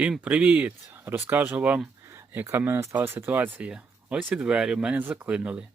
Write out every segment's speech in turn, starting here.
Всім привіт! Розкажу вам, яка в мене стала ситуація. Ось і двері в мене заклинули.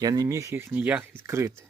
Я не міг їх ніяк відкрити.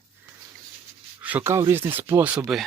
Шукав різні способи.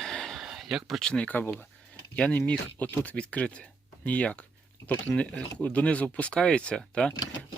Як причина яка була? Я не міг отут відкрити ніяк. Тобто донизу опускається, та?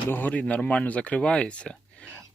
догори нормально закривається.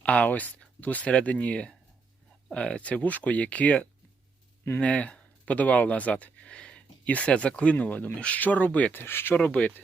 А ось тут всередині е, це вушко, яке не подавало назад. І все, заклинуло. Думаю, що робити? Що робити?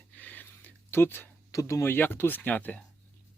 Тут, тут думаю, як тут зняти?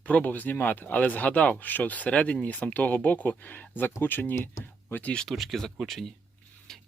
Пробував знімати, але згадав, що всередині сам того боку закручені оті штучки закручені.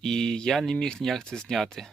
І я не міг ніяк це зняти.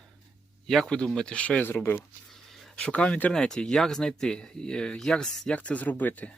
Як ви думаєте, що я зробив? Шукав в інтернеті, як знайти, е, як, як це зробити.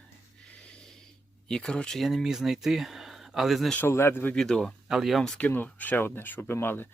І, коротше, я не міг знайти, але знайшов ледве відео. Але я вам скину ще одне, щоб ви мали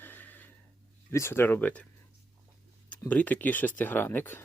від що треба робити. Беріть такий шестигранник,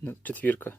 ну, четвірка,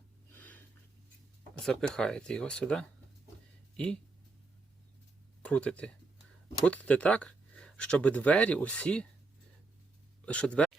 запихаєте його сюди і крутите. Крутите так, щоб двері усі. Що двері...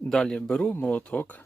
Далі беру молоток,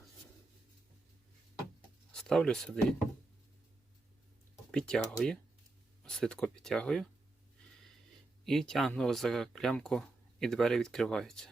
ставлю сюди, підтягую, ситко підтягую і тягну за клямку, і двері відкриваються.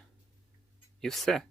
І все.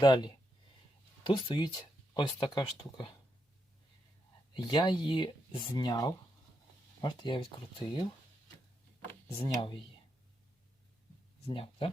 Далі. Тут стоїть ось така штука. Я її зняв. Бачите, я відкрутив. Зняв її. Зняв, так?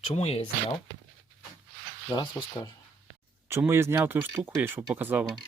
Чому я її зняв? Зараз розкажу. Чому я зняв ту штуку, я що показав вам?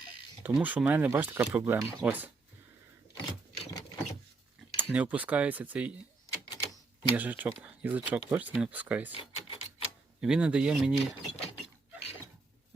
Тому що в мене, бачите, така проблема. Ось. Не опускається цей Їжачок, язичок, бачите, не опускається. Він не дає мені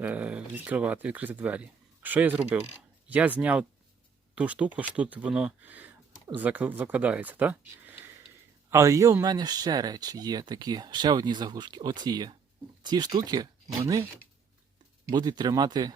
е, відкривати, відкрити двері. Що я зробив? Я зняв ту штуку, що тут воно закладається, так? Але є у мене ще речі, є такі, ще одні заглушки. Оці є. Ці штуки, вони будуть тримати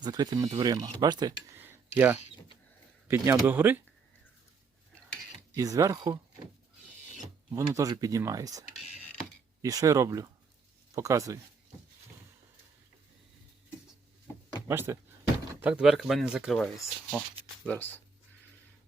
закритими дверима. Бачите? Я підняв догори і зверху воно теж піднімається. І що я роблю? Показую. Бачите? Так дверка в мене не закривається. О, зараз.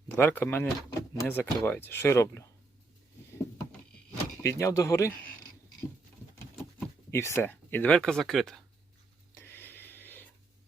Дверка в мене не закривається. Що я роблю? Підняв догори і все. І дверка закрита.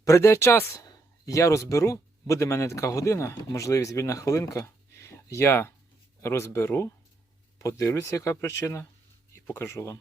Прийде час, я розберу, буде в мене така година, можливість вільна хвилинка. Я розберу подивлюся, яка причина, і покажу вам.